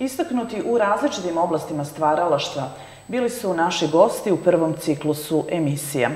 Istaknuti u različitim oblastima stvaralaštva, bili su naši gosti u prvom ciklusu emisija.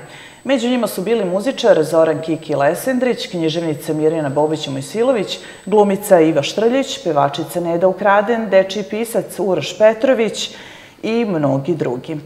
Među njima su bili muzičar Zoran Kiki Lesendrić, književnica Mirjana Bobić-Mojsilović, glumica Iva Štrljić, pevačica Neda Ukraden, deči pisac Uroš Petrović i mnogi drugi.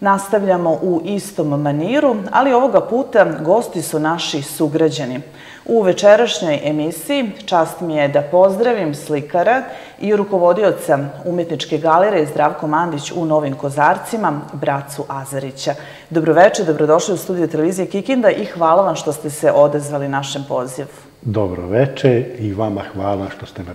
Nastavljamo u istom maniru, ali ovoga puta gosti su naši sugrađani. U večerašnjoj emisiji čast mi je da pozdravim slikara i rukovodioca umetničke galere Zdravko Mandić u Novim Kozarcima, bracu Azarića. Dobroveče, dobrodošli u studiju televizije Kikinda i hvala vam što ste se odezvali našem pozivu. Dobroveče i vama hvala što ste me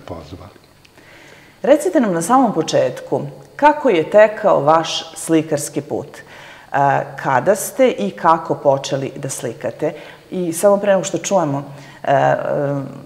pozvali. Recite nam na samom početku, kako je tekao vaš slikarski put? Kada ste i kako počeli da slikate? I samo pre nego što čujemo, e, e,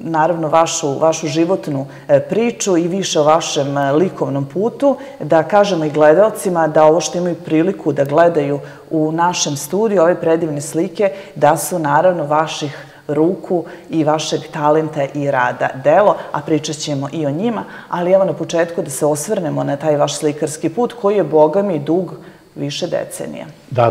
naravno, vašu, vašu životnu e, priču i više o vašem e, likovnom putu, da kažemo i gledalcima da ovo što imaju priliku da gledaju u našem studiju, ove predivne slike, da su naravno vaših ruku i vašeg talenta i rada delo, a pričat ćemo i o njima, ali evo na početku da se osvrnemo na taj vaš slikarski put koji je, boga mi, dug više decenija. Da,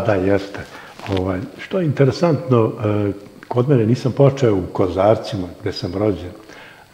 da, jeste. Ovaj, što je interesantno, e, kod mene nisam počeo u Kozarcima, gde sam rođen,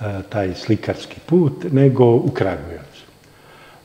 e, taj slikarski put, nego u Kragujevcu.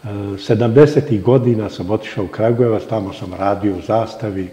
E, 70. Godina sam otišao u Kragujevac, tamo sam radio u zastavi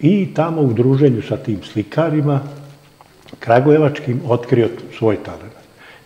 i tamo u druženju sa tim slikarima Kragujevačkim otkrio svoj talent.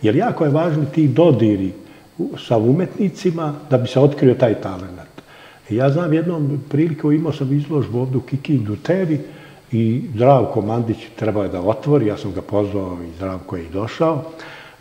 Jer jako je važno ti dodiri sa umetnicima da bi se otkrio taj talent. Ja znam jednom priliku, imao sam izložbu ovdje u Kikindu Teri i Zdravko Mandić trebao je da otvori, ja sam ga pozvao i Zdravko je i došao.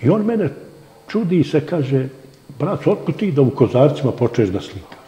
I on mene čudi i se kaže, brat, otkud ti da u Kozarcima počeš da slikaš?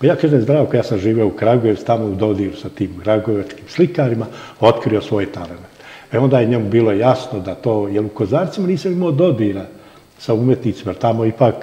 Pa ja kažem, Zdravko, ja sam živeo u Kragujevcu, tamo u dodiru sa tim kragujevačkim slikarima, otkrio svoj talent. E onda je njemu bilo jasno da to, jer u Kozarcima nisam imao dodira sa umetnicima, jer tamo ipak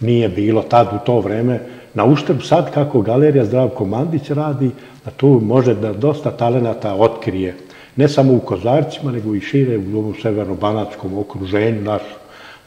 nije bilo tad u to vreme, na uštrb sad kako galerija Zdravko Mandić radi, da tu može da dosta talenata otkrije, ne samo u Kozarcima, nego i šire u ovom severno-banatskom okruženju naš,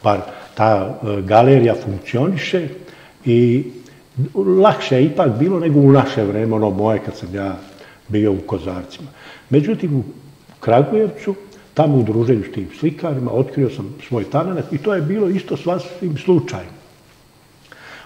bar ta e, galerija funkcioniše i lakše je ipak bilo nego u naše vreme, ono moje kad sam ja bio u Kozarcima. Međutim, u Kragujevcu, tamo u druženju s tim slikarima, otkrio sam svoj talent i to je bilo isto s slučajno. slučajem.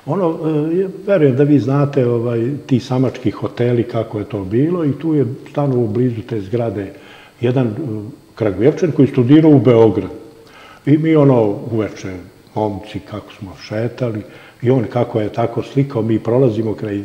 Ono, e, verujem da vi znate ovaj, ti samački hoteli, kako je to bilo, i tu je stano u blizu te zgrade jedan e, Kragujevčan koji studirao u Beograd. I mi ono uveče, momci, kako smo šetali, i on kako je tako slikao, mi prolazimo kraj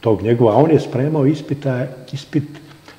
tog njegova, a on je spremao ispita, ispit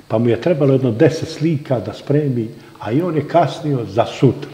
pa mu je trebalo jedno deset slika da spremi, a i on je kasnio za sutra.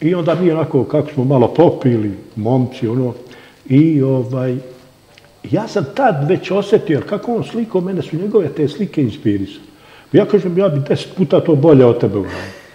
I onda mi onako, kako smo malo popili, momci, ono, i ovaj, ja sam tad već osjetio, kako on slikao, mene su njegove te slike inspirisane. Ja kažem, ja bi deset puta to bolje od tebe uradio.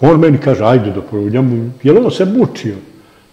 On meni kaže, ajde da prvo, njemu, jer ono se mučio.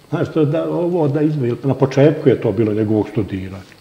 Znaš, to da, ovo da izme, na početku je to bilo njegovog studiranja.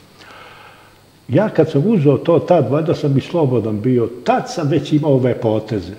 Ja kad sam uzeo to tad, valjda sam i slobodan bio, tad sam već imao ove poteze.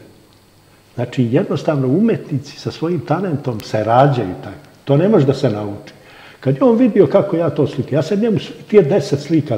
Znači, jednostavno umetnici sa svojim talentom se rađaju tako. To ne može da se nauči. Kad je on vidio kako ja to slikam, ja sam njemu tije deset slika,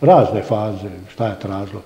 razne faze, šta je tražilo.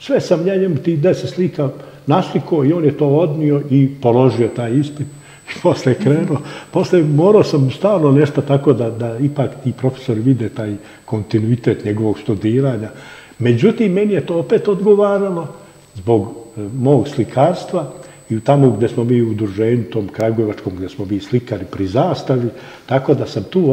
Sve sam ja njemu tih deset slika naslikao i on je to odnio i položio taj ispit. I posle je krenuo. Posle morao sam stalno nešto tako da, da ipak ti profesori vide taj kontinuitet njegovog studiranja. Međutim, meni je to opet odgovaralo zbog eh, mog slikarstva i tamo gdje smo mi u druženju, tom Kragujevačkom, gdje smo mi slikari pri zastavi, tako da sam tu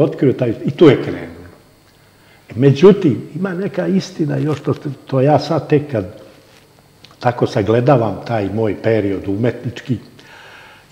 otkrio taj, i tu je krenuo. Međutim, ima neka istina, još to, to ja sad tek kad tako sagledavam taj moj period umetnički,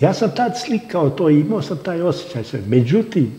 Ja sam tad slikao to i imao sam taj osjećaj sve. Međutim,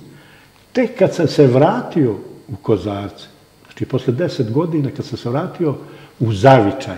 tek kad sam se vratio u Kozarce, znači posle deset godina kad sam se vratio u Zavičaj,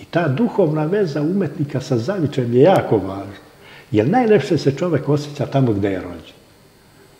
i ta duhovna veza umetnika sa Zavičajem je jako važna. Jer najlepše se čovek osjeća tamo gde je rođen.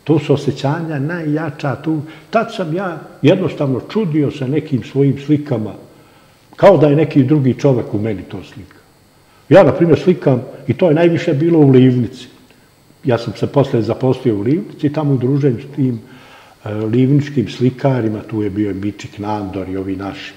Tu su osjećanja najjača. Tu. Tad sam ja jednostavno čudio sa nekim svojim slikama, kao da je neki drugi čovek u meni to slika. Ja, na primjer, slikam, i to je najviše bilo u Livnici. Ja sam se posle zaposlio u Livnici, tamo u druženju s tim e, livničkim slikarima, tu je bio i Mičik Nandor i ovi naši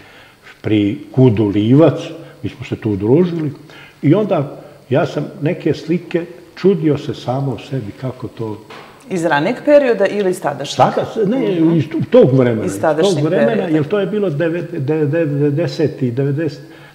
pri Kudu Livac, mi smo se tu udružili. I onda ja sam neke slike čudio se samo o sebi kako to... Iz ranijeg perioda ili iz tadašnjeg? Tada, ne, iz tog vremena. Iz tadašnjeg tog vremena, jer to je bilo 90. i 90.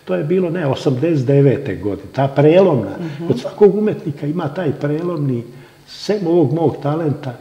To je bilo, ne, 89. godine. Ta prelomna. Mhm. Kod svakog umetnika ima taj prelomni, sem ovog mog talenta,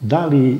da li, e,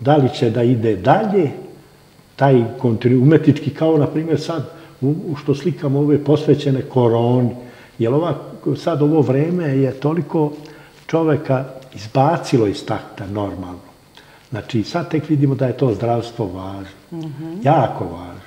da li će da ide dalje, taj umetnički, kao na primjer sad, što slikam ove posvećene koroni, jer ova, sad ovo vreme je toliko čoveka izbacilo iz takta normalno. Znači, sad tek vidimo da je to zdravstvo važno. Mm -hmm. Jako važno.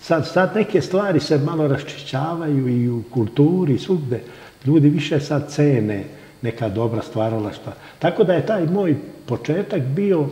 Sad, sad neke stvari se malo raščišćavaju i u kulturi, svugde. Ljudi više sad cene neka dobra stvaralaštva. Tako da je taj moj početak bio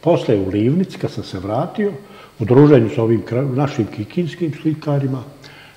posle u Livnici, kad sam se vratio, u druženju sa ovim našim kikinskim slikarima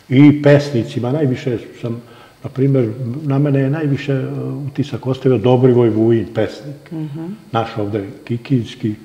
i pesnicima. Najviše sam, na primjer, na mene je najviše e, utisak ostavio Dobrivoj Vujin, pesnik. Mm -hmm. Naš ovde kikinski.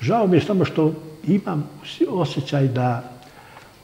Žao mi je samo što imam osjećaj da,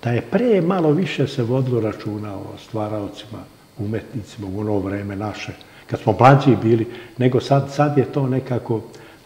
da je pre malo više se vodilo računa o stvaraocima, umetnicima u ono vreme naše, kad smo mlađi bili, nego sad, sad je to nekako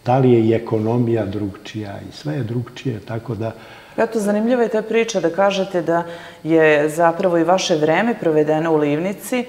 da li je i ekonomija drugčija i sve je drugčije, tako da... Eto, zanimljiva je ta priča da kažete da je zapravo i vaše vreme provedeno u Livnici e,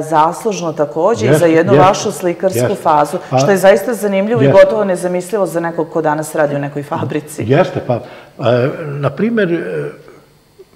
zaslužno također i za jednu vašu slikarsku fazu, pa- što je zaista zanimljivo i gotovo nezamislivo za nekog ko danas radi u nekoj fabrici. Jeste, pa, e, na primjer, e,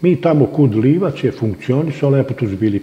mi tamo kud Livac je funkcionisao, lepo tu su bili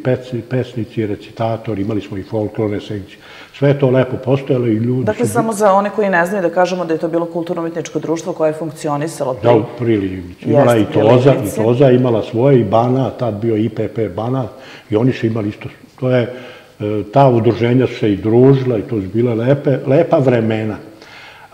pesnici, recitatori, imali smo i folklorne sekcije, sve je to lepo postojalo i ljudi dakle, su... samo za one koji ne znaju da kažemo da je to bilo kulturno-umetničko društvo koje je funkcionisalo. Da, pri Livnici. Imala i Toza, i Toza imala svoje, i Bana, tad bio IPP Bana, i oni su imali isto... To je, e, ta udruženja su se i družila i to su bile lepe, lepa vremena.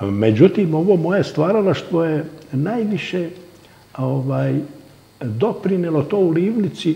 Međutim, ovo moje stvaralaštvo je najviše ovaj, doprinilo to u Livnici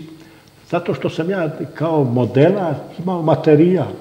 zato što sam ja kao modela imao materijal.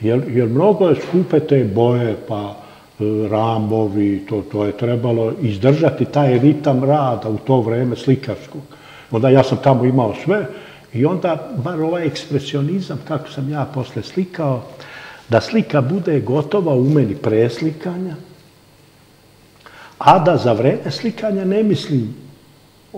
Jer, jer mnogo je skupe te boje, pa e, rambovi, to, to je trebalo izdržati taj ritam rada u to vreme slikarskog. Onda ja sam tamo imao sve i onda bar ovaj ekspresionizam, kako sam ja posle slikao, da slika bude gotova u meni preslikanja, a da za vreme slikanja ne mislim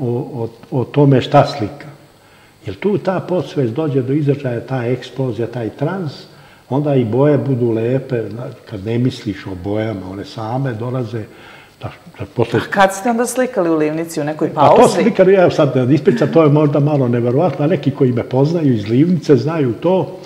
o, o, o tome šta slika. Jer tu ta podsvest dođe do izražaja, ta eksplozija, taj trans, onda i boje budu lepe, kad ne misliš o bojama, one same dolaze, da, da posle... A kad ste onda slikali u Livnici, u nekoj pauzi? A to slikali, ja sad da ispričam, to je možda malo neverovatno, a neki koji me poznaju iz Livnice znaju to.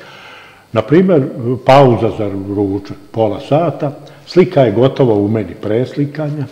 Naprimjer, pauza za ručak, pola sata, slika je gotova u meni preslikanja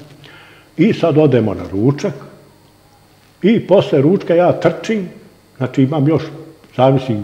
i sad odemo na ručak, I posle ručka ja trčim, znači imam još, zavisi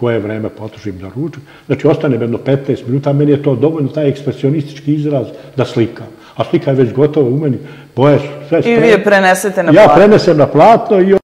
koje vreme potrošim da ručak, znači ostane jedno 15 minuta, meni je to dovoljno taj ekspresionistički izraz da slika. A slika je već gotova u meni, boje su sve spremne. I vi je prenesete na platno. Ja prenesem na platno i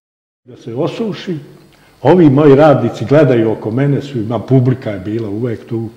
da se osuši. Ovi moji radnici gledaju oko mene, su, ima publika je bila uvek tu.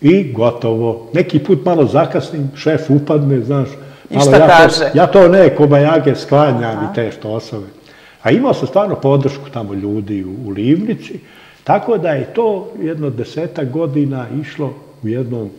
I gotovo. Neki put malo zakasnim, šef upadne, znaš, I šta ja kaže? To, ja to ne, kobajage sklanjam i te što osobe. A imao sam stvarno podršku tamo ljudi u, u Livnici, tako da je to jedno deseta godina išlo u jednom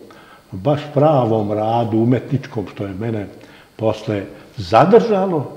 baš pravom radu, umetničkom, što je mene posle zadržalo,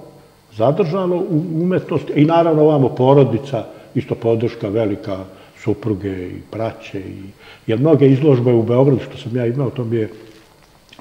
zadržalo u umetnosti. I naravno ovamo porodica, isto podrška velika supruge i praće. I, jer mnoge izložbe u Beogradu, što sam ja imao, to mi je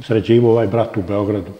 sređivo ovaj brat u Beogradu,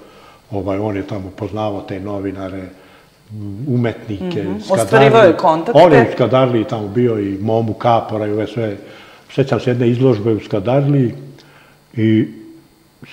ovaj, on je tamo poznavao te novinare, umetnike, mm -hmm. Ostvarivao je kontakte. On je u Skadarli tamo bio i Momu Kapora i ove sve. Sjećam se jedne izložbe u Skadarli i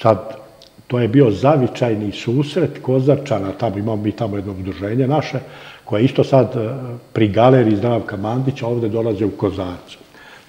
sad to je bio zavičajni susret Kozarčana, tamo imamo mi tamo jedno udruženje naše, koje isto sad eh, pri galeriji Zdravka Mandića ovde dolaze u Kozarcu.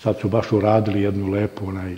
Sad su baš uradili jednu lepu, onaj,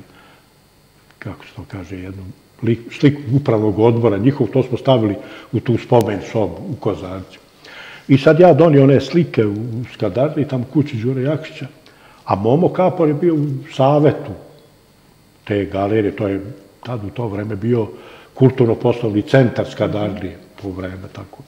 kako se to kaže, jednu sliku upravnog odbora njihov, to smo stavili u tu spomen sobu u Kozarcu. I sad ja donio one slike u Skadarni, tam kući Đure Jakšića, a Momo Kapor je bio u savetu te galerije, to je tad u to vreme bio kulturno-poslovni centar Skadarlije, po vreme tako.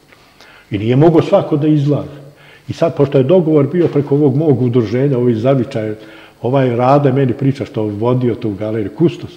I nije mogo svako da izlaže. I sad, pošto je dogovor bio preko ovog mog udruženja, ovih zavičaja, ovaj Rade meni priča što vodio tu galeriju Kustos,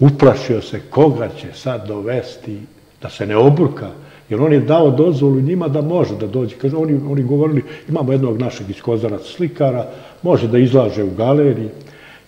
uplašio se koga će sad dovesti da se ne obruka, jer on je dao dozvolu njima da može da dođe. Kaže, oni, oni govorili, imamo jednog našeg iz Kozarac slikara, može da izlaže u galeriji.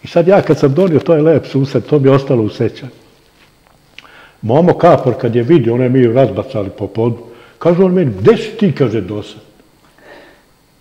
I sad ja kad sam donio, to je lep sused, to mi je ostalo u sećanju. Momo Kapor, kad je vidio, one mi razbacali po podu, kaže on meni, gde si ti, kaže, dosad?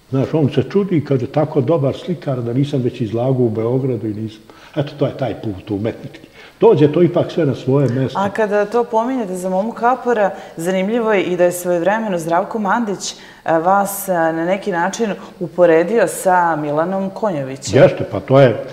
Znaš, on se čudi i kaže, tako dobar slikar da nisam već izlagao u Beogradu i nisam. Eto, to je taj put umetnički. Dođe to ipak sve na svoje mjesto. A kada to pominjete za Momu Kapora, zanimljivo je i da je svojevremeno Zdravko Mandić e, vas e, na neki način uporedio sa Milanom Konjovićem. Jeste, pa to je...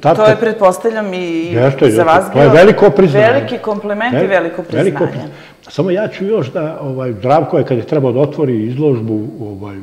Tad, to je, pretpostavljam, i jeste, za vas bio... To je veliko priznanje. Veliki komplement i veliko priznanje. Veliko priznanje. Samo ja ću još da, ovaj, Zdravko je kad je trebao da otvori izložbu ovaj,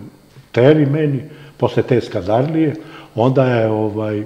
Teri meni, posle te skadarlije, onda je ovaj,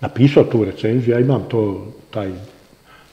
napisao tu recenziju, ja imam to, taj,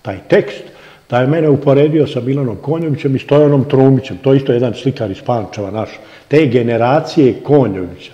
taj tekst, da je mene uporedio sa Milanom Konjovićem i Stojanom Trumićem, to isto jedan slikar iz Pančeva naš, te generacije Konjovića.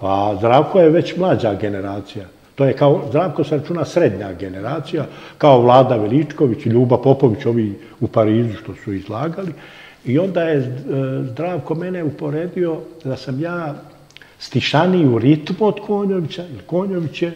A Zdravko je već mlađa generacija. To je kao, Zdravko se računa srednja generacija, kao Vlada Veličković i Ljuba Popović, ovi u Parizu što su izlagali. I onda je eh, Zdravko mene uporedio da sam ja stišaniji u ritmu od Konjovića, jer Konjović je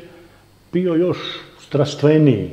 bio još strastveniji,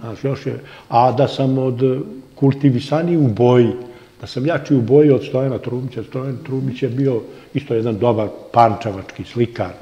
znaš, još je, a da sam od eh, kultivisani u boji, da sam jači u boji od Stojana Trumića. Stojan Trumić je bio isto jedan dobar pančavački slikar.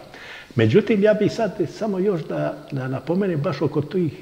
Međutim, ja bih sad samo još da, da napomenem baš oko tih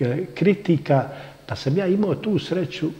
eh, kritika, da sam ja imao tu sreću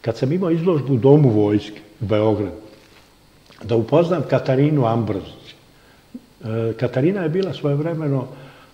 kad sam imao izložbu u Domu vojske u Beogradu, da upoznam Katarinu Ambrozić. Eh, Katarina je bila svojevremeno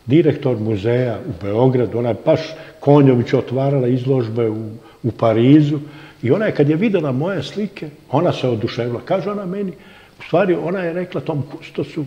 direktor muzeja u Beogradu, ona je baš Konjović otvarala izložbe u, u Parizu i ona je kad je videla moje slike, ona se oduševila. Kaže ona meni, u stvari ona je rekla tom kustosu,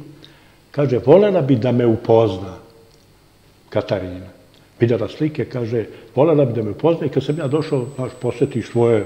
kaže, volela bi da me upozna Katarina vidjela slike, kaže, volela bi da me upozna i kad sam ja došao, znaš, posjeti svoje,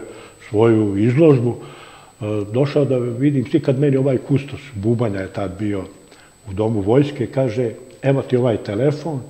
svoju izložbu, e, došao da vidim, svi kad meni ovaj kustos Bubanja je tad bio u domu vojske, kaže, evo ti ovaj telefon,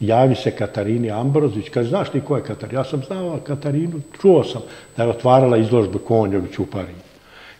javi se Katarini Ambrozić, kaže, znaš ti ko je Katarina? Ja sam znao Katarinu, čuo sam da je otvarala izložbu Konjović u Parizu.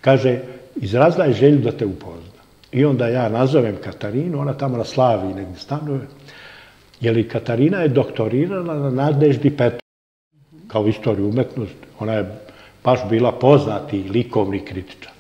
Kaže, izrazila je želju da te upozna. I onda ja nazovem Katarinu, ona tamo na Slavi negdje stanuje, Jer Katarina je doktorirala na Nadeždi Petru kao istoriju umetnosti. Ona je baš bila poznati likovni kritičar.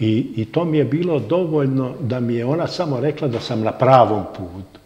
I, I to mi je bilo dovoljno da mi je ona samo rekla da sam na pravom putu.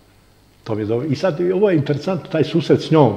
To mi je dovoljno. I sad ovo je interesantno, taj susret s njom,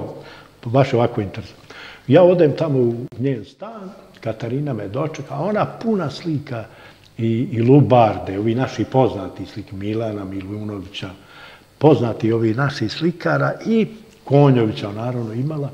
baš ovako interesantno. Ja odem tamo u njen stan, Katarina me dočeka, a ona puna slika i, i Lubarde, ovi naši poznati slik Milana Milunovića, poznati ovi naši slikara i Konjovića naravno imala.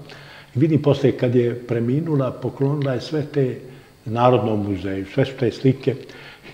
I vidim posle kad je preminula, poklonila je sve te Narodnom muzeju, sve su te slike.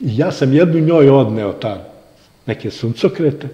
I ja sam jednu njoj odneo tam, neke suncokrete.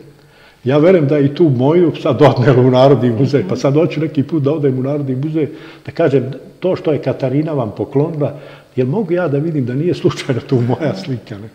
Ja verujem da i tu moju sad odnela u Narodni muzej, pa sad hoću neki put da odem u Narodni muzej, da kažem to što je Katarina vam poklonila, jer mogu ja da vidim da nije slučajno tu moja slika. Ne?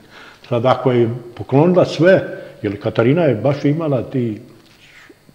Sad ako je poklonila sve, Jer Katarina je baš imala ti,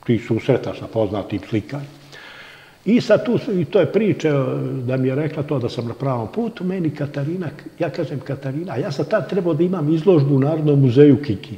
ti susreta sa poznatim slikanjem. I sad tu, i to je priče e, da mi je rekla to da sam na pravom putu, meni Katarina, ja kažem Katarina, a ja sam tad trebao da imam izložbu u Narodnom muzeju Kiki.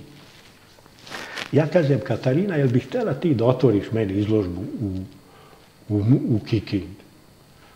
Ja kažem, Katarina, jel bi htjela ti da otvoriš meni izložbu u, u, u Kiki?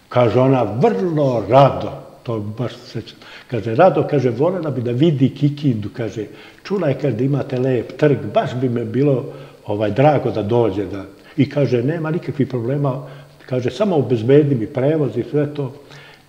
Kaže ona, vrlo rado to baš sećam. Kaže, Rado, kaže, voljela bi da vidi Kikindu, kaže, čula je, kaže, da imate lep trg, baš bi me bilo ovaj drago da dođe. Da... I kaže, nema nikakvih problema, kaže, samo obezbedi mi prevoz i sve to.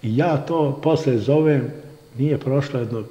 I ja to posle zovem, nije prošlo jedno,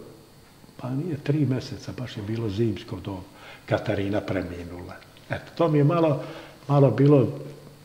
pa nije tri meseca, baš je bilo zimsko do Katarina preminula. Eto, to mi je malo, malo bilo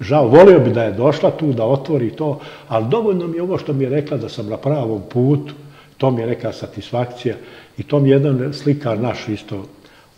Žao, volio bi da je došla tu, da otvori to, ali dovoljno mi je ovo što mi je rekla da sam na pravom putu, to mi je neka satisfakcija i to mi je jedan slikar naš isto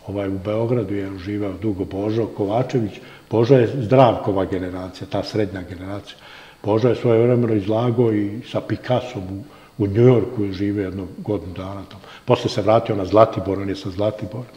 ovaj, u Beogradu je uživao dugo Božo Kovačević. Božo je zdravkova generacija, ta srednja generacija. Božo je svoje vremeno izlagao i sa Picassom u, u New Yorku je žive jednu godinu dana tamo. Posle se vratio na Zlatibor, on je sa Zlatibora.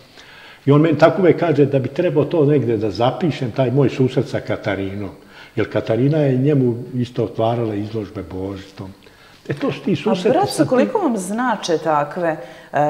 I on meni tako uvek kaže da bi trebao to negde da zapišem, taj moj susret sa Katarinom. Jer Katarina je njemu isto otvarala izložbe Božitom. E to su ti susreti. A braco, koliko vam znače takve e,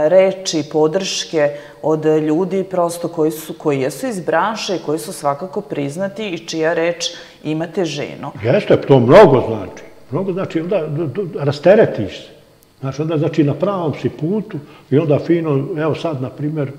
reči, podrške od ljudi prosto koji, su, koji jesu iz branše i koji su svakako priznati i čija reč imate ženu? Jeste, to mnogo znači. Mnogo znači, onda rasteretiš se. Znači, onda znači na pravom si putu i onda fino, evo sad, na primjer,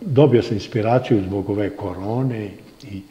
dobio sam inspiraciju zbog ove korone, i,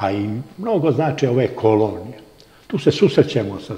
a i mnogo znači ove kolonije. Tu se susrećemo sa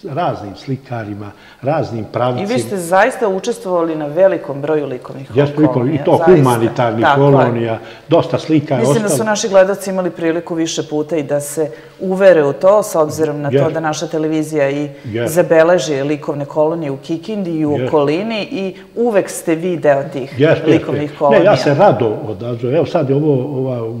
raznim slikarima, raznim pravicima. I vi ste zaista učestvovali na velikom broju likovnih kolonija. I to humanitarnih kolonija, dosta slika je ostalo. Mislim da su naši gledalci imali priliku više puta i da se uvere u to, s obzirom na to da naša televizija i zabeleži likovne kolonije u Kikindi i u okolini i uvek ste vi deo tih likovnih kolonija. Ne, ja se rado odazvo. Evo sad je ovo, ova u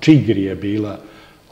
Čigri je bila,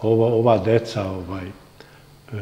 ova deca, ovaj, e,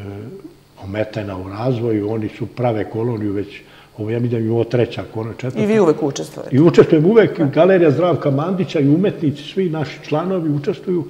ometena u razvoju, oni su prave koloniju već, ovo ja je ovo treća kolonija, četvrta. I vi uvek učestvujete? I učestvujem uvek, Galerija Zdravka Mandića i umetnici, svi naši članovi učestvuju,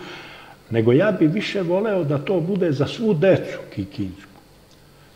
nego ja bi više voleo da to bude za svu decu kikinsku.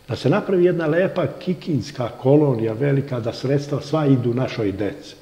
Da se napravi jedna lepa kikinska kolonija velika, da sredstva sva idu našoj deci.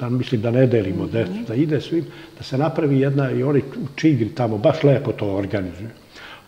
Da, mislim da ne delimo decu, da ide svim, da se napravi jedna, i oni u Čigri tamo, baš lepo to organizuju.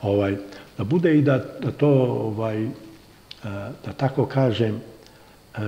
Ovaj, da bude i da, da to, ovaj, e, da tako kažem, e,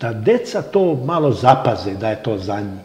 da deca to malo zapaze da je to za njih.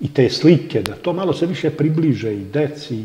I te slike, da to malo se više približe i deci.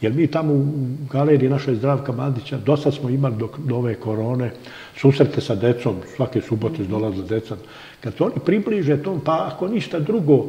Jer mi tamo u galeriji našoj Zdravka Mandića, dosta smo imali do, do ove korone, susrete sa decom, svake subote dolaze deca. Kad se oni približe tom, pa ako ništa drugo,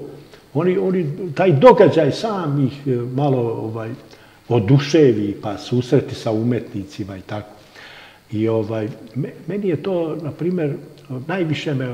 oni, oni, taj događaj sam ih e, malo ovaj, oduševi, pa susreti sa umetnicima i tako. I ovaj, meni je to, na primjer, najviše me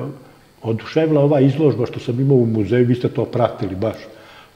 oduševila ova izložba što sam imao u muzeju, vi ste to pratili baš,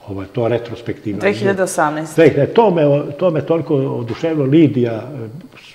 ovaj, to retrospektivno. 2018. To me, to me toliko oduševilo. Lidija,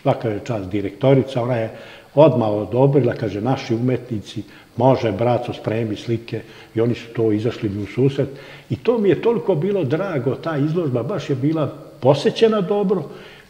svaka je čast direktorica, ona je odmah odobrila, kaže, naši umetnici, može, braco, spremi slike i oni su to izašli mi u susret. I to mi je toliko bilo drago, ta izložba baš je bila posećena dobro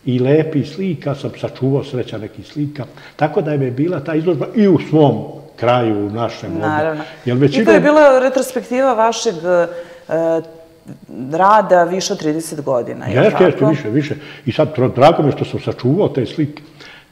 i lepi slika, sam sačuvao sreća nekih slika. Tako da je bila ta izložba i u svom kraju, u našem. Naravno. I to je bila retrospektiva vašeg e, rada više od 30 godina. Jeste, jeste, više, više. I sad, drago mi što sam sačuvao te slike.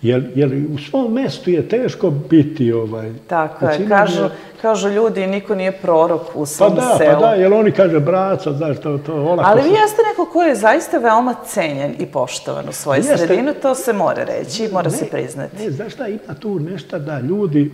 Jer, jer u svom mestu je teško biti ovaj... Tako je, kažu, je... kažu ljudi, niko nije prorok u svom pa da, selu. Pa da, jer oni kaže braca, znaš, to, to olako Ali vi jeste neko ko je zaista veoma cenjen i poštovan u svojoj jeste... sredinu, to se mora reći, mora ne, se priznati. Ne, znaš šta, ima tu nešto da ljudi,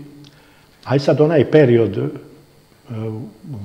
aj sad onaj period uh,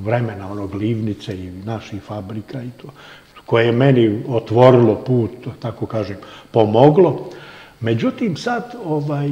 vremena, onog livnice i naših fabrika i to, koje je meni otvorilo put, tako kažem, pomoglo, Međutim, sad, ovaj,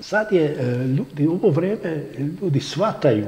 sad je, e, ljudi, u ovo vreme, ljudi shvataju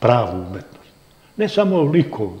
pravu umetnost. Ne samo likovu,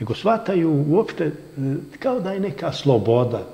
nego shvataju uopšte e, kao da je neka sloboda,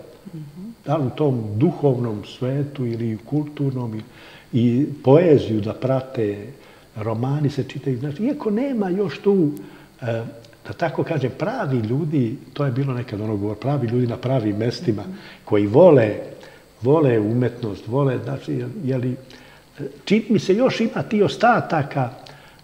da li u tom duhovnom svetu ili kulturnom i, i poeziju da prate, romani se čitaju. Znači, iako nema još tu, e, da tako kaže, pravi ljudi, to je bilo nekad ono govor, pravi ljudi na pravim mestima, koji vole vole umetnost, vole, znači, jeli, čit mi se još ima ti ostataka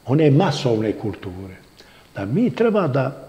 one masovne kulture. Da mi treba da,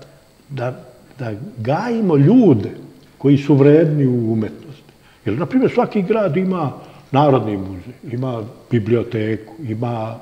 da, da gajimo ljude koji su vredni u umetnosti. Jer, na primjer, svaki grad ima narodni muzej, ima biblioteku, ima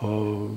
o,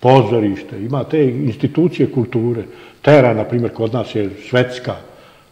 pozorište, ima te institucije kulture. Tera, na primjer, kod nas je švedska,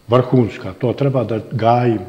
vrhunska, to treba da gajimo.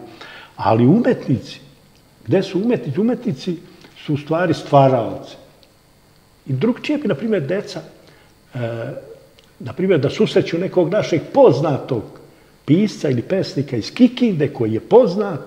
Ali umetnici, gde su umetnici? Umetnici su u stvari stvaraoci. I drugčije bi, na primjer, deca, e, na primjer, da susreću nekog našeg poznatog pisca ili pesnika iz Kikinde, koji je poznat,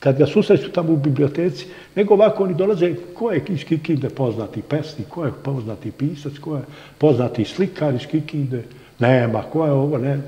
kad ga susreću tamo u biblioteci, nego ovako oni dolaze, ko je iz Kikinde poznati pesnik, ko je poznati pisac, ko je poznati slikar iz Kikinde, nema, ko je ovo, ne.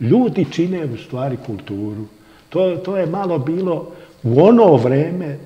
Ljudi čine u stvari kulturu. To, to je malo bilo u ono vreme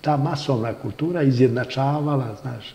ta masovna kultura izjednačavala, znaš,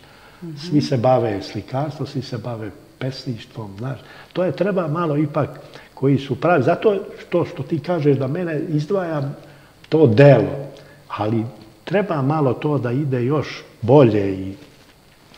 svi se bave slikarstvom, svi se bave pesništvom, znaš. To je treba malo ipak koji su pravi. Zato što, što ti kažeš da mene izdvaja to delo, ali treba malo to da ide još bolje i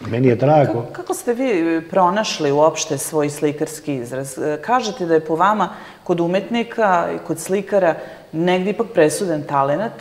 meni je drago. Kako, kako ste vi pronašli uopšte svoj slikarski izraz? Kažete da je po vama kod umetnika i kod slikara negdje ipak presuden talent,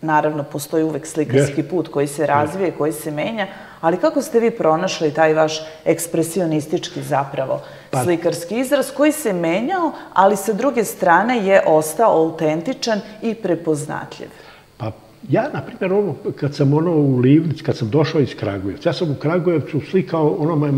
naravno postoji uvek slikarski put koji se razvije, koji se menja, ali kako ste vi pronašli taj vaš ekspresionistički zapravo pa- slikarski izraz koji se menjao, ali sa druge strane je ostao autentičan i prepoznatljiv? Pa ja, na primjer, ono, kad sam ono u Livnici, kad sam došao iz Kragujevca, ja sam u Kragujevcu slikao onome,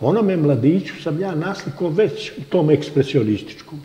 onome mladiću, sam ja naslikao već u tom ekspresionističkom.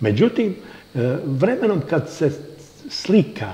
Međutim, E, vremenom kad se slika,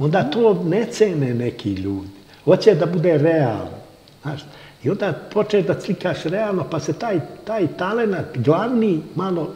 onda to ne cene neki ljudi. Hoće da bude realno. Znaš, I onda počeš da slikaš realno, pa se taj, taj talenat glavni malo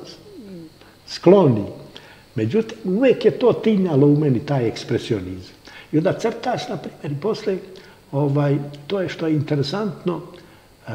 skloni. Međutim, uvek je to tinjalo u meni, taj ekspresionizam. I onda crtaš, na primjer, i posle, ovaj, to je što je interesantno, e,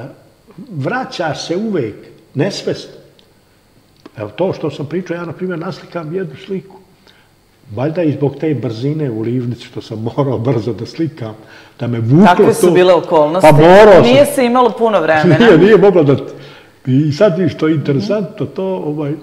vraćaš se uvek, nesvesno. Evo to što sam pričao, ja, na primjer, naslikam jednu sliku. Valjda i zbog te brzine u livnici, što sam morao brzo da slikam, da me vuklo to... Takve su bile okolnosti. Pa morao sam. Nije se imalo puno vremena. Nije, nije moglo da... I sad što je interesantno, to ovaj... E,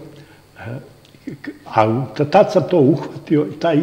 a tad sam to uhvatio, taj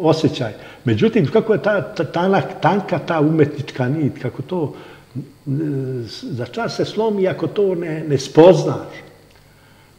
osjećaj. Međutim, kako je ta, ta tanak, tanka ta umetnička nit, kako to za čas se slomi ako to ne, ne spoznaš.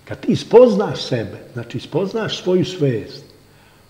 Kad ti spoznaš sebe, znači spoznaš svoju svest,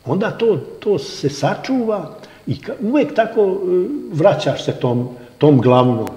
onda to, to se sačuva i ka, uvek tako e, vraćaš se tom, tom glavnom.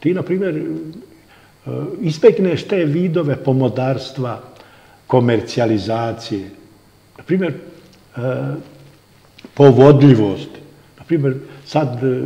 Ti, na primjer, e, ispekneš te vidove pomodarstva, komercijalizacije, na primjer, e, povodljivosti. Na primjer, sad e,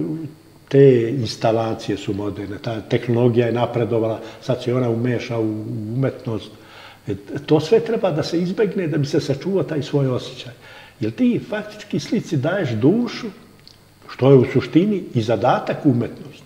te instalacije su moderne, ta tehnologija je napredovala, sad se ona umeša u umetnost. To sve treba da se izbegne da bi se sačuvao taj svoj osjećaj. Jer ti faktički slici daješ dušu, što je u suštini i zadatak umetnosti,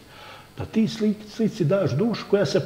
da ti slici daješ dušu koja se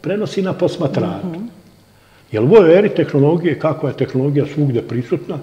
prenosi na posmatraču. Mm -hmm. Jer u ovoj eri tehnologije, kako je tehnologija svugde prisutna,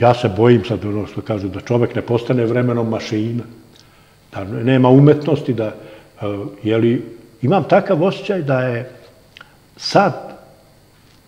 ja se bojim sad ono što kažu, da čovek ne postane vremenom mašina, da nema umetnosti, da, uh, jeli, imam takav osjećaj da je sad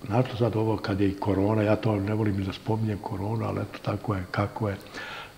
To sad ovo kad je i korona, ja to ne volim da spominjem koronu, ali eto tako je, kako je.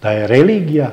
Da je religija,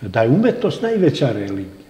da je umetnost najveća religija.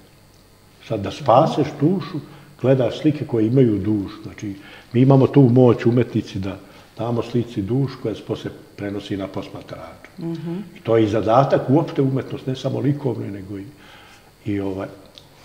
Sad da spaseš dušu, gledaš slike koje imaju dušu. Znači, mi imamo tu moć umetnici da damo slici dušu koja se posle prenosi na posmatraču. Mm -hmm. I to je i zadatak uopšte umetnost, ne samo likovne, nego i, i ovaj,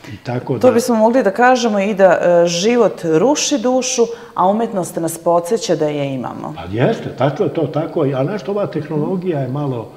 I tako da... To bismo mogli da kažemo i da e, život ruši dušu, a umetnost nas podsjeća da je imamo. Pa jeste, tako je to tako. A nešto ova tehnologija je malo,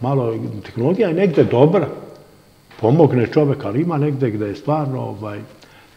malo, tehnologija je negde dobra, pomogne čovek, ali ima negde gde je stvarno ovaj,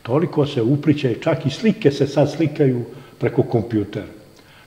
toliko se upriče, čak i slike se sad slikaju preko kompjutera.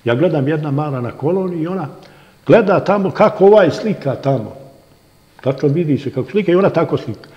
Ja gledam jedna mala na koloni i ona gleda tamo kako ovaj slika tamo. Tačno vidi se kako slika i ona tako slika.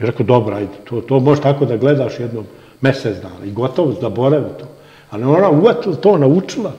I rekao, dobro, ajde, to, to možeš tako da gledaš jednom mesec dana i gotovo zaboravi to. Ali ona uvatila to, naučila.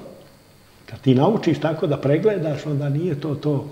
Kad ti naučiš tako da pregledaš, onda nije to to.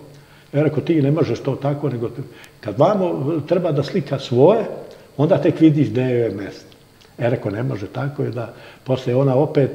Ja rekao, ti ne možeš to tako, nego kad vamo treba da slika svoje, onda tek vidiš gde je mesto. Ja rekao, ne može tako je da posle ona opet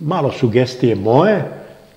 malo sugestije moje,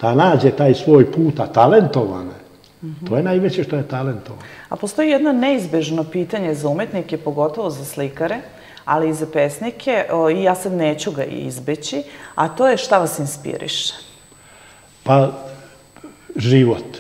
da nađe taj svoj put, a talentovana To je najveće što je talentovo. A postoji jedno neizbežno pitanje za umetnike, pogotovo za slikare, ali i za pesnike, i ja sad neću ga izbeći, a to je šta vas inspiriše? Pa, život.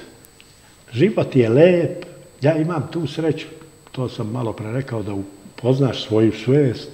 Život je lep. Ja imam tu sreću, to sam malo pre rekao, da upoznaš svoju svest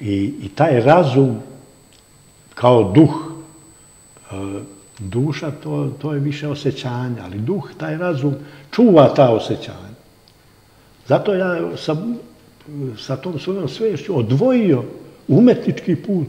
i, i taj razum kao duh duša to, to je više osjećanje, ali duh, taj razum, čuva ta osjećanja. Zato ja sam sa tom svojom svešću odvojio umetnički put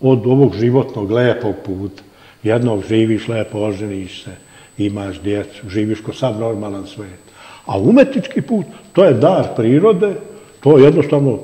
od ovog životnog, lepog puta. Jednog živiš lepo, oženiš se, imaš djecu, živiš ko sam normalan svijet. A umetnički put, to je dar prirode, to je jednostavno,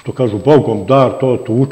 što kažu Bogom dar, to tu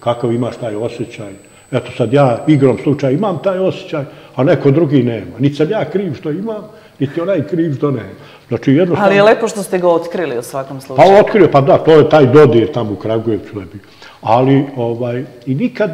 kakav imaš taj osjećaj. Eto sad ja igrom slučaja imam taj osjećaj, a neko drugi nema. Niti sam ja kriv što imam, niti onaj kriv što nema. Znači, jednostavno... Ali je lepo što ste ga otkrili u svakom slučaju. Pa otkrio, pa da, to je taj dodir tamo u Kragujevcu lepi. Ali, ovaj, i nikad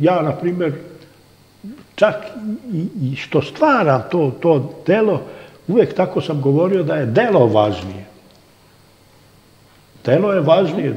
ja, na primjer, čak i, i što stvaram to, to delo, uvijek tako sam govorio da je delo važnije. Delo je važnije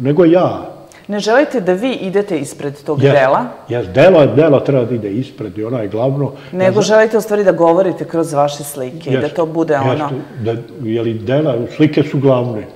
nego ja. Ne želite da vi idete ispred tog yes, dela? Jes, delo, delo treba da ide ispred i ono je glavno... Nego ja, želite u stvari da govorite kroz vaše slike yes, i da to bude yes, ono... Da, jeli dela, slike su glavne.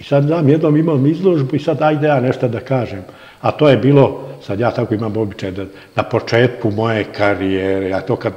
I sad znam, jednom imam izložbu i sad ajde ja nešto da kažem. A to je bilo, sad ja tako imam običaj da na početku moje karijere, ja to kad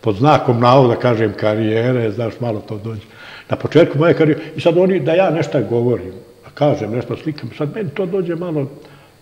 pod znakom navoda kažem karijere, znaš, malo to dođe. Na početku moje karijere, i sad oni, da ja nešto govorim, kažem nešto slikam, sad meni to dođe malo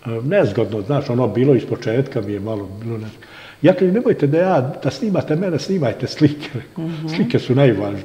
nezgodno, znaš, ono bilo iz početka mi je malo bilo nezgodno. Ja kažem, nemojte da ja, da snimate mene, snimajte slike. Mm -hmm. Slike su najvažnije.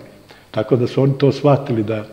Tako da su oni to shvatili da,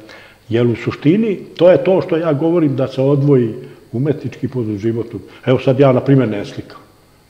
jer u suštini, to je to što ja govorim da se odvoji umetnički pod životu. Evo sad ja, na primjer, ne slikam.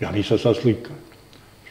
Ja nisam sad slikam.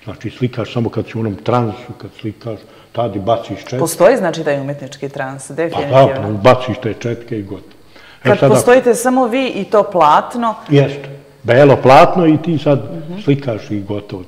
Znači, slikaš samo kad si u onom transu, kad slikaš, tadi baciš četke. Postoji znači da je umetnički trans, definitivno. Pa da, pa baciš te četke i gotovo. Kad sada, postojite samo vi i to platno? Jeste. Belo platno i ti sad slikaš i gotovo.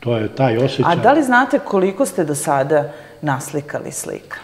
To je taj osjećaj. A da li znate koliko ste do sada naslikali slika?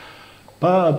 Pa,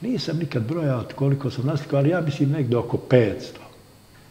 nisam nikad brojao koliko sam naslikao, ali ja mislim negde oko 500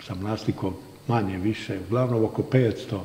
sam naslikao manje, više, uglavnom oko 500.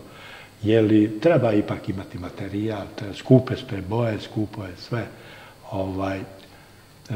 Jeli, treba ipak imati materijal, skupe ste boje, skupo je sve. Ovaj,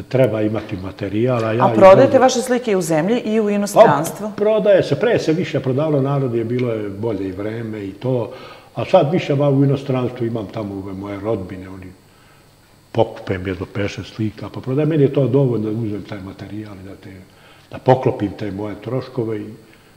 treba imati materijala. Ja A prodajete vaše slike i u zemlji i u inostranstvu? Pa, prodaje se, pre se više prodavalo narod, je bilo je bolje i vreme i to. A sad više ba u inostranstvu imam tamo ove moje rodbine, oni pokupem jedno peše slika, pa prodaje. Meni je to dovoljno da uzem taj materijal i da, te, da poklopim te moje troškove. I,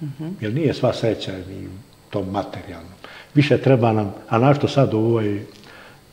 uh -huh. Jer nije sva sreća ni to materijalno. Više treba nam, a našto sad u ovoj,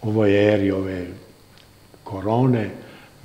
ovoj eri, ove korone,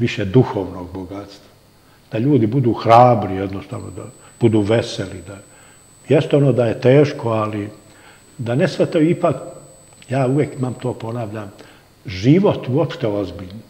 više duhovnog bogatstva. Da ljudi budu hrabri, jednostavno, da budu veseli. Da... Jeste ono da je teško, ali da ne shvataju ipak, ja uvijek imam to ponavljam, život uopšte ozbiljno.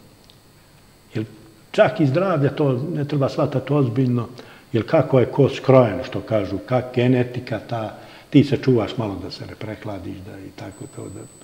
Jer čak i zdravlje to ne treba shvatati ozbiljno, jer kako je ko skrojen, što kažu, kak genetika ta, ti se čuvaš malo da se ne prehladiš, da i tako to, da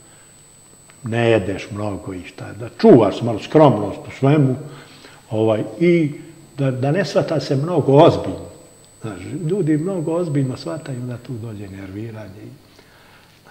ne jedeš mnogo i šta, da čuvaš malo skromnost u svemu ovaj, i da, da ne svata se mnogo ozbiljno. Znaš, ljudi mnogo ozbiljno shvataju da tu dođe nerviranje.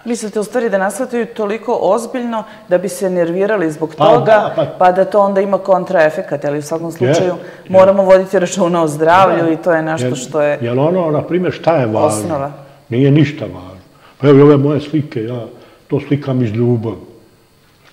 Mislite u stvari da nasvataju toliko ozbiljno da bi se nervirali zbog pa, toga, da, pa, pa da to onda ima kontraefekat, ali u svakom slučaju je, moramo je. voditi računa o zdravlju da, i to je nešto što je Jel ono, na primjer, šta je važno? Osnova. Nije ništa važno. Pa evo ove moje slike, ja to slikam iz ljubavi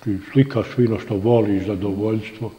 ti slikaš fino što voliš, zadovoljstvo.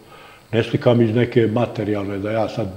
Ne slikam iz neke materijalne, da ja sad,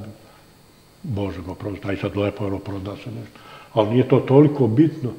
Bože go, prosto, aj sad lepo ono proda se nešto. Ali nije to toliko bitno.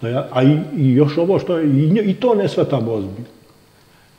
Da ja, a i, i još ovo što je, i, i to ne shvatam ozbiljno.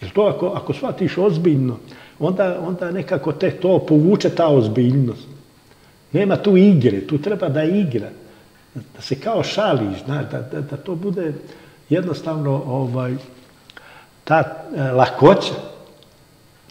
Jer to ako, ako shvatiš ozbiljno, onda, onda nekako te to povuče ta ozbiljnost. Nema tu igre, tu treba da igra. Da se kao šališ, da, da, da to bude jednostavno ovaj, ta e, lakoća.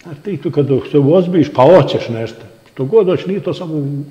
Znaš, ti tu kad se ozbiš, pa hoćeš nešto. Što god hoćeš, nije to samo u,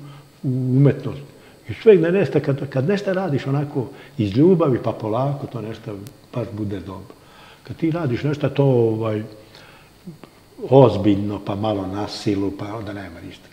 u umetnost. I sve ne nešto, kad, kad nešto radiš onako iz ljubavi, pa polako, to nešto baš bude dobro. Kad ti radiš nešto to ovaj, ozbiljno, pa malo na silu, pa onda nema ništa.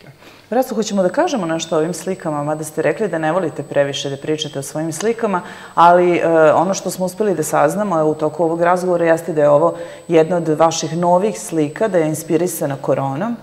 Rasto, hoćemo da kažemo nešto o ovim slikama, mada ste rekli da ne volite previše da pričate o svojim slikama, ali e, ono što smo uspeli da saznamo u toku ovog razgovora jeste da je ovo jedna od vaših novih slika, da je inspirisana koronom,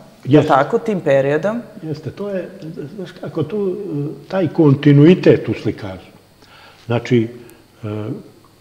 tako, tim periodom? Jeste, to je, znaš kako, tu, taj kontinuitet u slikaru. Znači, e,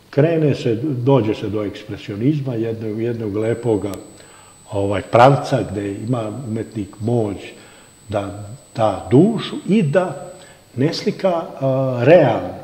krene se, dođe se do ekspresionizma, jednog, jednog lepoga ovaj, pravca gde ima umetnik moć, da da dušu i da ne slika realno.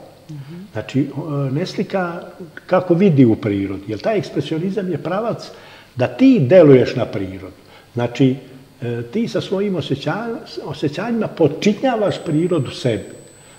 Znači, ne slika kako vidi u prirodi. Jer taj ekspresionizam je pravac da ti deluješ na prirodu. Znači, e, ti sa svojim osjećanjima počinjavaš prirodu sebi.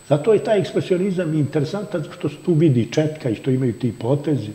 Zato je taj ekspresionizam interesantan što se tu vidi četka i što imaju ti potezi,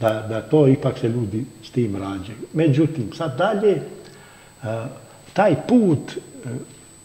da, da to ipak se ljudi s tim rađaju. Međutim, sad dalje, taj put e,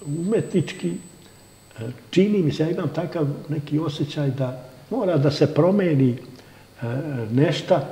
umetnički e, čini mi se, ja imam takav neki osjećaj da mora da se promeni e, nešta,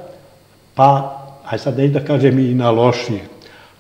pa, aj sad neću da kažem i na lošije,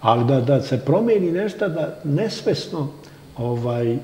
ali da, da se promeni nešto da nesvesno ovaj,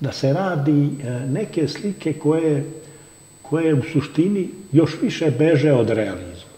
da se radi neke slike koje, koje u suštini još više beže od realizma.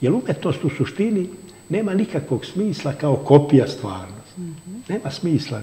Jer umetnost u suštini nema nikakvog smisla kao kopija stvarno. Mhm. Nema smisla.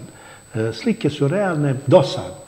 E, slike su realne dosad.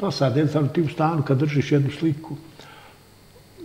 Dosad, jednostavno ti u stanu kad držiš jednu sliku,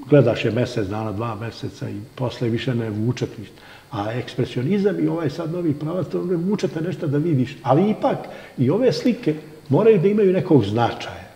gledaš je mjesec dana, dva mjeseca i posle više ne vuče ništa. A ekspresionizam i ovaj sad novi pravac, to ne vučete nešto da vidiš. Ali ipak i ove slike moraju da imaju nekog značaja.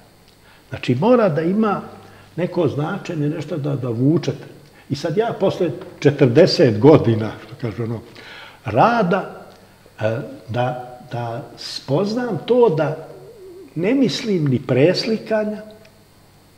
Znači mora da ima neko značenje, nešto da, da vučete. I sad ja posle 40 godina, što kažu ono, rada, E, da, da spoznam to da ne mislim ni preslikanja,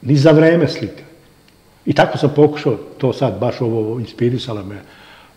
ni za vreme slika. I tako sam pokušao, to sad baš ovo inspirisalo me,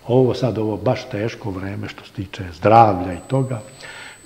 ovo sad ovo baš teško vreme što se tiče zdravlja i toga.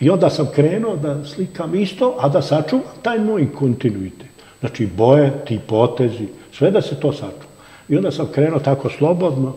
I onda sam krenuo da slikam isto, a da sačuvam taj moj kontinuitet. Znači boje, ti potezi, sve da se to sačuva. I onda sam krenuo tako slobodno,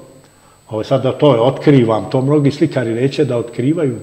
ovo sad da to otkrivam, to mnogi slikari neće da otkrivaju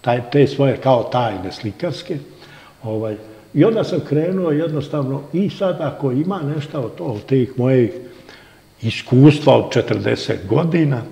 taj, te svoje kao tajne slikarske. Ovaj, I onda sam krenuo jednostavno i sad ako ima nešto od, to, od tih mojih iskustva od 40 godina,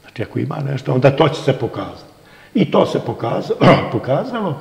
znači ako ima nešto, onda to će se pokazati. I to se pokazalo. pokazalo.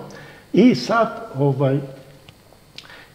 I sad ovaj,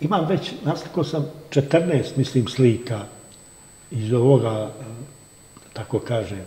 imam već, naslikao sam 14, mislim, slika iz ovoga, tako kažem,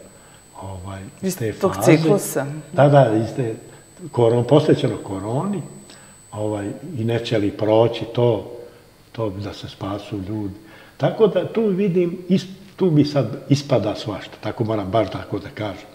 ovaj, iz te faze. Tog ciklusa. Da, da, iz te koron, posvećeno koroni ovaj, i neće li proći to, to da se spasu ljudi. Tako da tu vidim, tu mi sad ispada svašta, tako moram baš tako da kažem.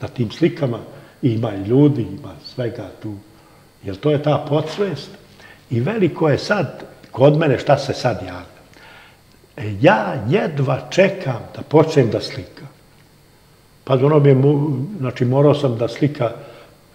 Na tim slikama ima i ljudi, ima svega tu. Jer to je ta podsvest. I veliko je sad, kod mene, šta se sad javlja. E, ja jedva čekam da počnem da slikam. Pa ono mi je, znači morao sam da slika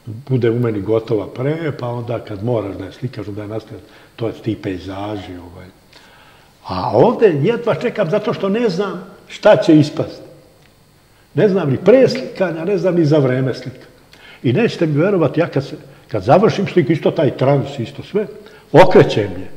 bude u meni gotova pre, pa onda kad moraš da je slikaš, da je nastavljaš, to je ti pejzaži. Ovaj. A ovde jedva čekam zato što ne znam šta će ispasti. Ne znam ni pre slikanja, ne znam ni za vreme slika. I nećete mi verovati, ja kad, se, kad završim sliku, isto taj trans, isto sve, okrećem je.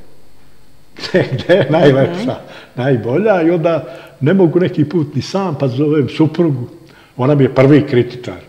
Gde je najlepša, -hmm. najbolja i onda ne mogu neki put ni sam, pa zovem suprugu. Ona mi je prvi kritičar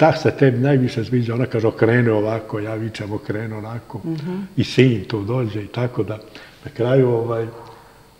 šta se tebi najviše sviđa? Ona kaže, okrene ovako, ja vičem, okrene onako. Mm -hmm. I sin to dođe i tako da. Na kraju, ovaj,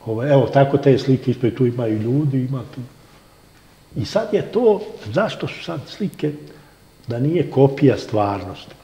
ovaj, evo, tako te slike, ispred tu imaju ljudi, ima tu. I sad je to, zašto su sad slike, da nije kopija stvarnosti.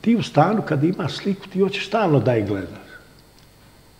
Ti u stanu, kad imaš sliku, ti hoćeš stalno da je gledaš.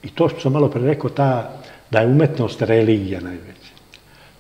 I to što sam malo pre rekao, ta, da je umetnost religija najveća.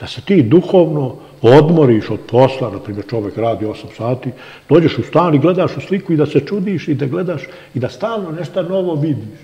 Da se ti duhovno, odmoriš od posla, na primjer čovjek radi 8 sati, dođeš u stan i gledaš u sliku i da se čudiš i da gledaš i da stalno nešto novo vidiš.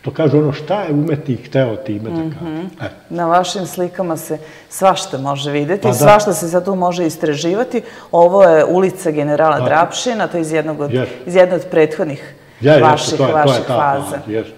Što kaže ono šta je umetnik hteo time da kaže. Mm -hmm. Na vašim slikama se svašta može videti, pa svašta se za to može istraživati. Ovo je ulica generala pa, Drapšina, to je iz, jednog od, yes. iz jedne od prethodnih ja, vaših, to je, vaših to je ta, faza. Pa,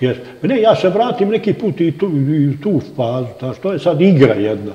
Jest. Ne, ja se vratim neki put i tu, i tu fazu, ta, što je sad igra jedna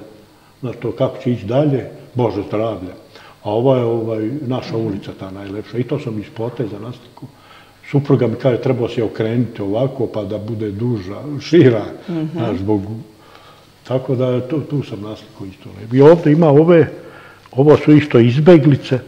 na to kako će ići dalje, Bože zdravlje. A ovo je ovaj, naša ulica, ta najlepša. I to sam iz poteza nastiku. Supruga mi kaže, trebao se okrenuti ovako, pa da bude duža, šira, mm -hmm. zbog... Tako da, tu, tu sam nastiku isto. I ovdje ima ove, ovo su isto izbeglice.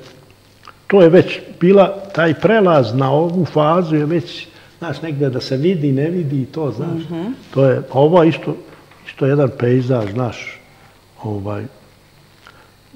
To je već bila, taj prelaz na ovu fazu je već, znaš, negde da se vidi, ne vidi, to, znaš. Mm -hmm. To je, ovo isto, isto jedan pejzaž, znaš, ovaj,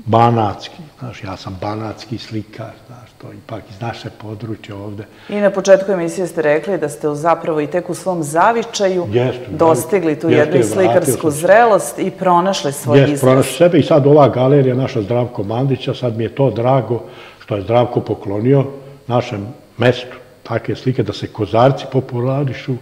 banatski, znaš, ja sam banatski slikar, znaš, to ipak iz naše područje ovde. I na početku emisije ste rekli da ste zapravo i tek u svom zavičaju Jeste, dostigli tu jeste, jednu slikarsku zrelost i pronašli svoj Jes, izraz. pronašli sebe i sad ova galerija naša Zdravko Mandića, sad mi je to drago što je Zdravko poklonio našem mestu takve slike da se kozarci popularišu,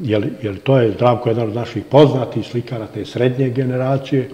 jer, jer to je Zdravko jedan od naših poznatih slikara te srednje generacije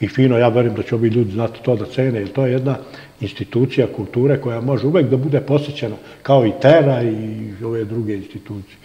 i fino, ja verim da će ovi ljudi znati to da cene, jer to je jedna institucija kulture koja može uvek da bude posjećena kao i Tera i ove druge institucije.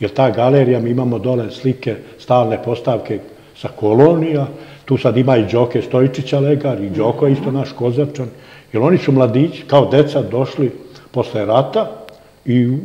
Jer ta galerija, mi imamo dole slike, stalne postavke sa kolonija, tu sad ima i Đoke Stojičića legar i Đoko je isto naš kozarčan, jer oni su mladići, kao deca, došli posle rata i u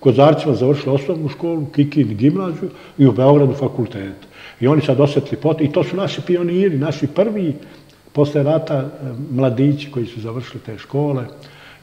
Kozarcima završila osnovnu školu, Kikin gimnaziju i u Beogradu fakultet. I oni sad osjetili pot, i to su naši pioniri, naši prvi posle rata e, mladići koji su završili te škole.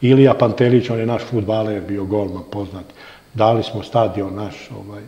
Ilija Pantelić, on je naš futbaler, bio golman poznat. Dali smo stadion naš, ovaj,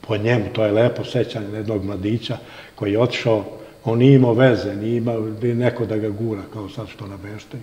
po njemu, to je lepo sećanje jednog mladića koji je otišao, on nije imao veze, nije imao neko da ga gura, kao sad što nabeštaju.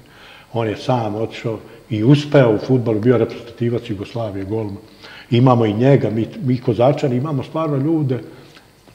On je sam otišao i uspeo u futbalu, bio reprezentativac Jugoslavije, golman. Imamo i njega, mi, mi kozačani imamo stvarno ljude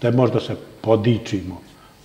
da možda se podičimo.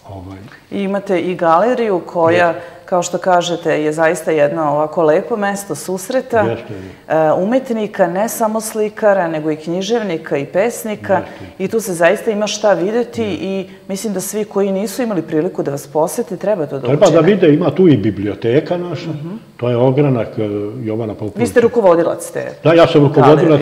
Ovaj. I imate i galeriju koja, kao što kažete, je zaista jedno ovako lepo mesto susreta Jeste, e, umetnika, ne samo slikara, nego i književnika i pesnika. Jeste. I tu se zaista ima šta videti i mislim da svi koji nisu imali priliku da vas poseti, treba to da Treba učine. da vide, ima tu i biblioteka naša, to je ogranak eh, Jovana Popovića. Vi ste rukovodilac te Da, ja sam rukovodilac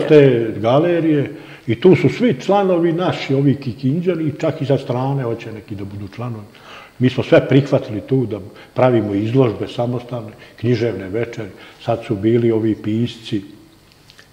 galerije. te galerije i tu su svi članovi naši, ovi kikinđani, čak i sa strane hoće neki da budu članovi. Mi smo sve prihvatili tu da pravimo izložbe samostalne, književne večeri. Sad su bili ovi pisci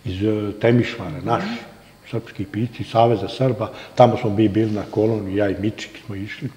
iz eh, Temišvara, naši srpski pisci, Saveza Srba. Tamo smo mi bili na koloniji, ja i Mičik smo išli.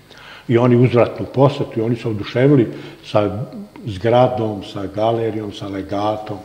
I oni uzvratnu posetu i oni su oduševili sa zgradom, sa galerijom, sa legatom.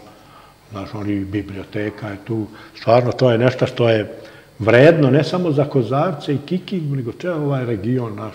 Znaš, oni biblioteka je tu. Stvarno, to je nešto što je vredno, ne samo za Kozarce i Kikingu, nego če ovaj region naš.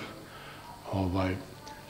Ovaj,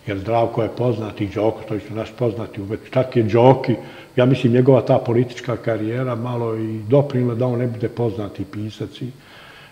jer Zdravko je poznat i Đoko, to su naš poznati umetnici. Čak je Đoki, ja mislim, njegova ta politička karijera malo i doprinila da on ne bude poznati pisac. i-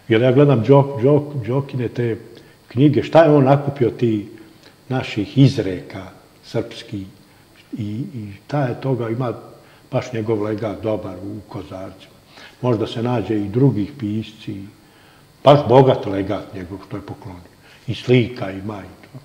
Jer ja gledam Đok, Đok, Đokine te knjige, šta je on nakupio ti naših izreka srpski i, i šta je toga, ima baš njegov legat dobar u Kozarcima. Možda se nađe i drugih pisci, baš bogat legat njegov što je poklonio. I slika ima i to.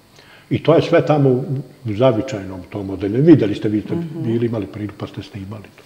I to je sve tamo u zavičajnom tom modelju. Videli ste, vi ste bili imali priliku pa ste snimali to.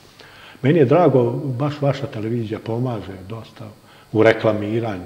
Meni je drago, baš vaša televizija pomaže dosta u reklamiranju.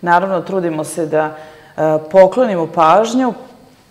Naravno, trudimo se da e, poklonimo pažnju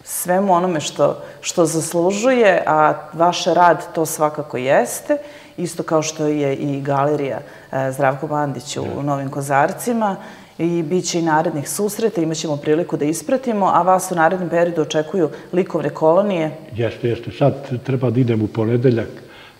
svemu onome što, što zaslužuje, a vaš rad to svakako jeste, isto kao što je i galerija e, Zdravko Bandić u Novim Kozarcima i bit će i narednih susreta, imat ćemo priliku da ispratimo, a vas u narednom periodu očekuju likovne kolonije. Jeste, jeste. Sad treba da idem u ponedeljak.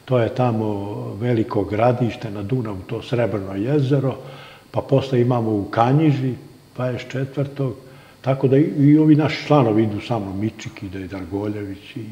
To je tamo veliko gradište na Dunavu, to Srebrno jezero. Pa posle imamo u Kanjiži, 24. Tako da i, ovi naši članovi idu sa mnom, Mičik ide, i Dargoljević i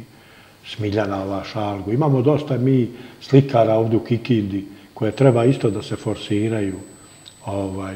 Smiljana Vašalgo. Imamo dosta mi slikara ovdje u Kikindi koje treba isto da se forsiraju. Ovaj,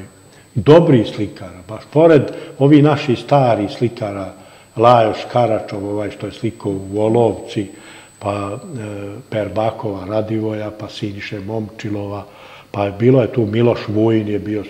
dobri slikara, baš pored ovi naši stari slikara, Lajoš Karačov, ovaj što je slikao u Olovci, pa e, Perbakova Radivoja, pa Siniše Momčilova, pa bilo je tu Miloš Vujin je bio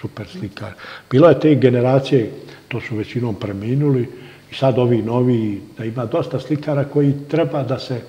super slikar. Bilo je te generacije, to su većinom preminuli, i sad ovi novi, da ima dosta slikara koji treba da se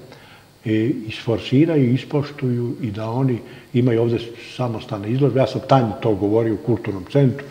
e, isforsiraju, ispoštuju i da oni imaju ovdje samostane izložbe. Ja sam Tanji to govorio u kulturnom centru,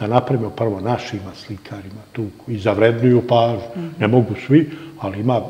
da napravimo prvo našima slikarima tu i zavrednuju pažnju. Ne mogu svi, ali ima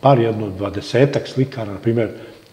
par jedno dvadesetak slikara, na primjer,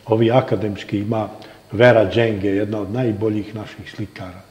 ovi akademski ima Vera Đenge, jedna od najboljih naših slikara,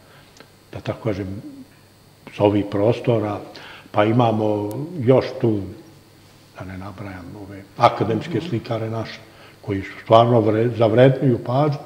da tako kažem, s ovih prostora, pa imamo još tu, da ne nabrajam, ove akademske slikare naše, koji su stvarno vre, zavrednuju pažnju,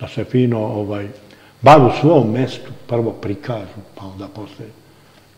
da se fino, ovaj, bar u svom mestu prvo prikažu, pa onda posle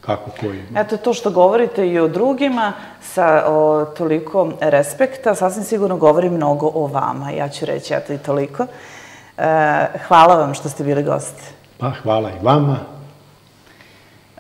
kako ko ima. Eto, to što govorite i o drugima sa o, toliko respekta, sasvim sigurno govori mnogo o vama. Ja ću reći, eto i toliko. E, hvala vam što ste bili gosti. Pa hvala i vama.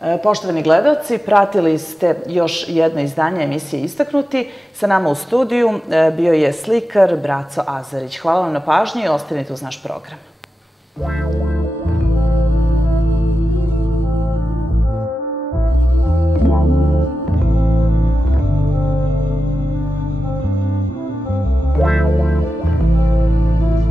E, poštovani gledalci, pratili ste još jedno izdanje emisije Istaknuti. Sa nama u studiju e, bio je slikar Braco Azarić. Hvala vam na pažnji i ostanite uz naš program.